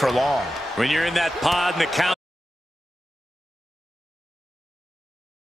for long. When you're in that pod and the count.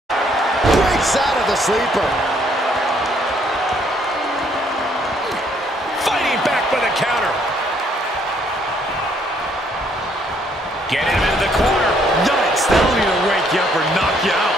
Breaks out of the sleeper. Fighting back with a counter. Get him into the corner. Yikes, that'll either wake you up or knock you out.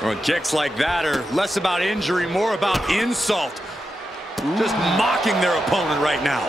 Well, kicks like that are less about injury, more about insult. Just mocking their opponent right now.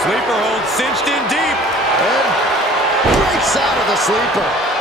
Sleeper hold cinched in deep. And breaks out of the sleeper.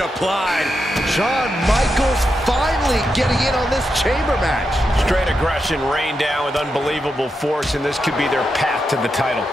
Wrist applied. Shawn Michaels finally getting in on this chamber match. Straight aggression rained down with unbelievable force, and this could be their path to the title.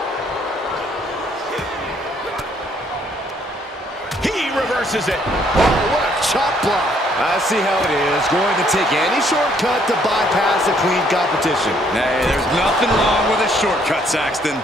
He reverses it. Oh, what a chop block. I see how it is. Going to take any shortcut to bypass a clean competition. Hey, there's nothing wrong with a shortcut, Saxton.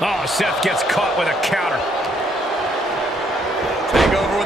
Oh, Seth gets caught with a counter.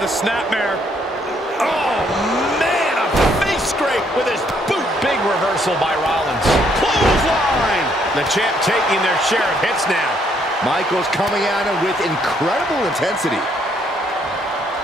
Take over with a snapmare. Oh, man, a face scrape with his boot. Big reversal by Rollins. Clothesline. The champ taking their share of hits now. Michaels coming at him with incredible intensity.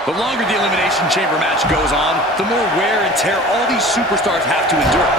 The longer the Elimination Chamber match goes on, the more wear and tear all these superstars have to endure.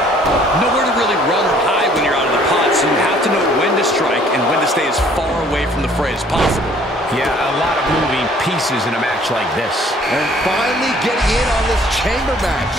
Nowhere to really run or hide when you're out of the pot, so you have to know when to strike and when to stay as far away from the fray as possible. Yeah, a lot of moving pieces in a match like this. And finally getting in on this chamber match.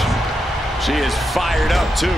She is fired up, too.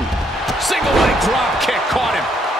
Single leg drop kick caught him.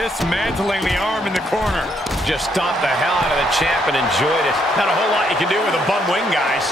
Dismantling the arm in the corner. Just stomped the hell out of the champ and enjoyed it. Not a whole lot you can do with a bum wing, guys.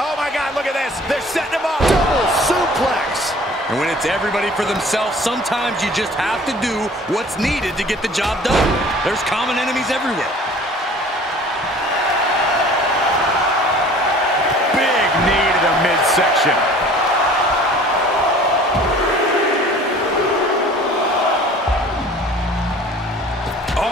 Oh, my God, look at this. They're setting him up. Double suplex. And when it's everybody for themselves, sometimes you just have to do what's needed to get the job done. There's common enemies everywhere. Big knee to the midsection.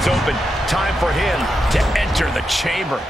Pot's open. Time for him to enter the chamber.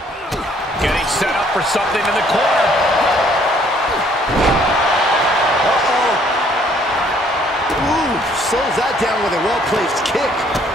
Getting set up for something in the corner. Uh-oh. Ooh, slows that down with a well-placed kick.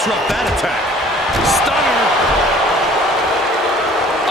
Disrupt that attack. Stunner.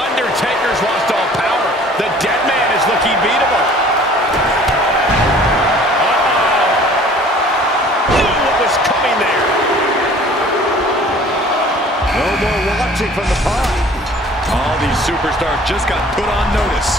Undertaker's lost all power. The dead man is looking beatable. Knew what was coming there. No more watching from the pod. All these superstars just got put on notice.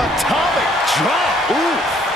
Atomic drop. Ooh.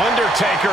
Undertaker.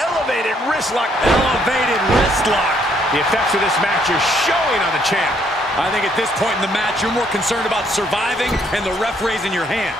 Elevated wrist lock. Elevated wrist lock. The effects of this match are showing on the champ. I think at this point in the match, you're more concerned about surviving and the ref raising your hand.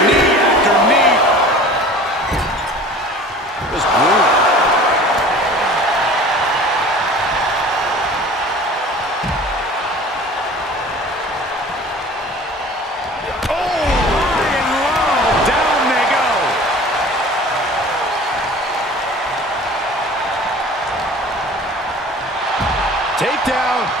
Takedown.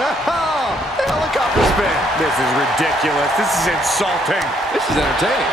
Oh, helicopter spin. This is ridiculous. This is insulting. This is entertaining.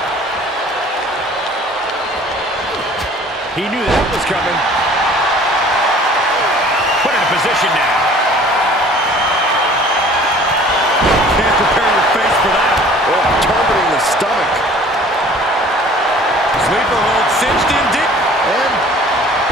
He knew that was coming. Put in a position now. Can't prepare your face for that. Oh, targeting the stomach. Sleeper hold cinched in deep. And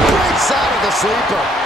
breaks out of the sleeper.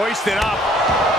Hoisted up.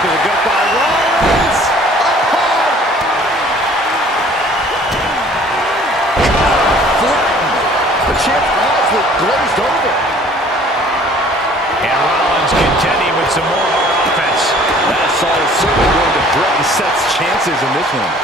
Look at the gut by Rollins. Up high. The champ's eyes look glazed over. And Rollins contending with some more hard offense. That assault is certainly going to threaten Seth's chances in this one.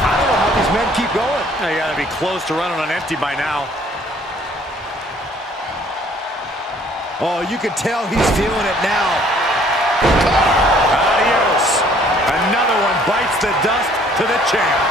I don't know how these men keep going. You gotta be close to running on empty by now. Oh, you can tell he's feeling it now. Adios. Another one bites the dust to the champ.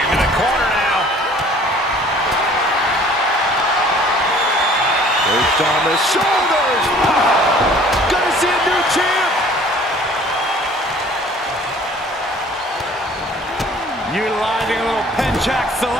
Into the corner now. Placed on the shoulders. Gonna see a new champ. Utilizing a little pencak silat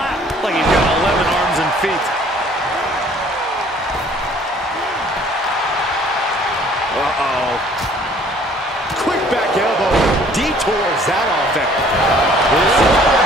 Detours that offense.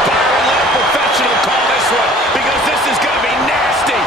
Byron, let a professional call this one because this is going to be nasty.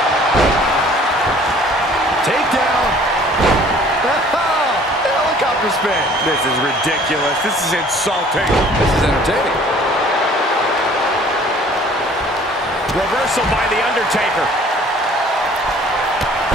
Takedown. Helicopter spin. This is ridiculous. This is insulting. This is entertaining. Reversal by The Undertaker.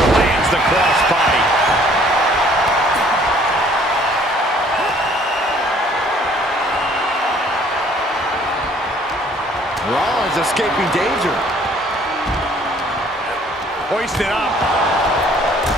Lands the crossbody. Rollins escaping danger. Hoisted up.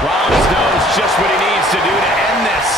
Rollins knows just what he needs to do to end this.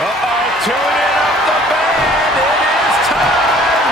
Uh-oh, tuning up the band. It is time.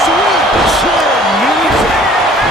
Sweet chin music.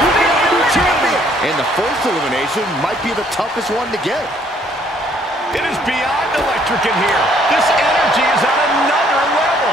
We got a new champion. And the first elimination might be the toughest one to get. It is beyond electric in here. This energy is on another level.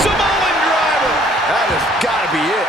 Samoan driver. That has got to be it.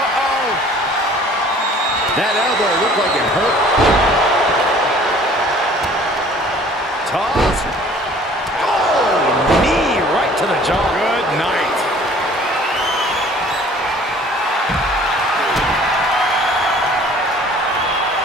Uh-oh. That elbow looked like it hurt. Toss. Oh, knee right to the jaw.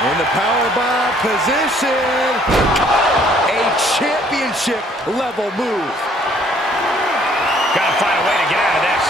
In the power bomb position. A championship level move. Gotta find a way to get out of this.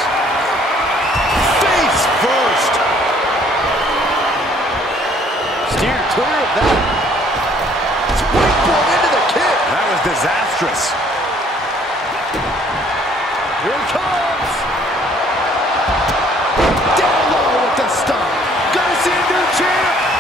Face first. Steer clear of that. Springboard into the kick. That was disastrous. Here it comes. Down low with the stomp. Gonna see a new champ.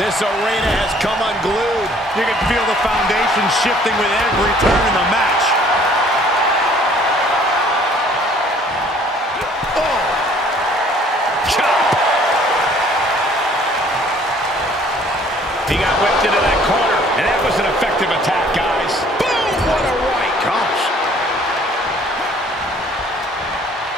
This arena has come unglued. You can feel the foundation shifting with every turn in the match.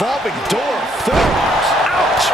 Revolving door of forearms. Ouch!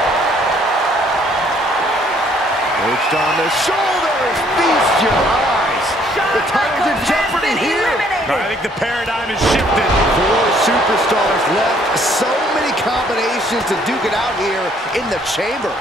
Perched on the shoulders. Feast your eyes. The title's in jeopardy here. I think the paradigm has shifted. Four superstars left. So many combinations to duke it out here in the chamber.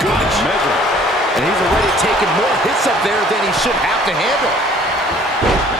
Good measure. And he's already taken more hits up there than he should have to handle.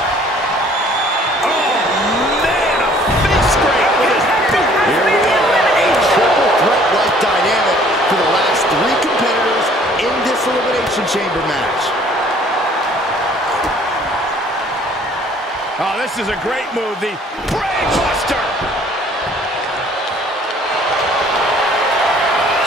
This is a great move. The Brainbuster.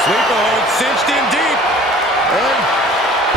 Sleeper hold cinched in deep. And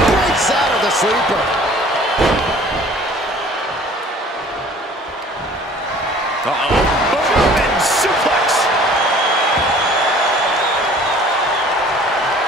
breaks out of the sleeper. Uh-oh. German suplex.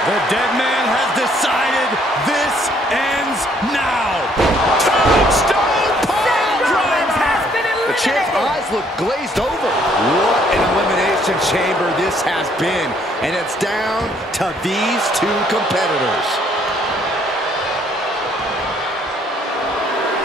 The dead man has decided this ends now. Driver. The champ's eyes look glazed over. What an elimination chamber this has been. And it's down to these two competitors.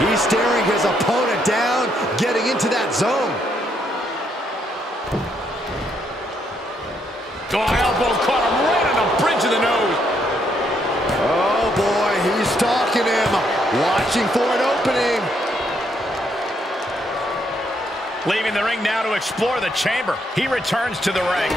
He's staring his opponent down, getting into that zone. Oh, elbow caught him right on the bridge of the nose. Oh boy, he's stalking him. Watching for an opening. Leaving the ring now to explore the chamber. He returns to the ring.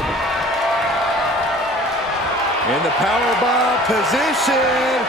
In the powerbomb position.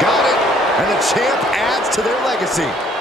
Got it. And the champ adds to their legacy.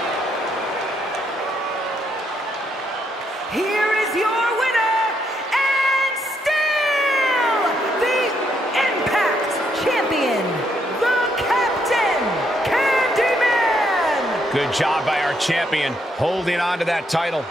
Good job by our champion, holding on to that title.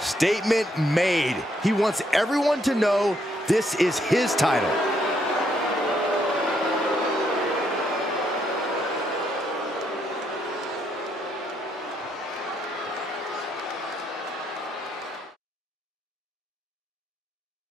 Statement made. He wants everyone to know this is his title.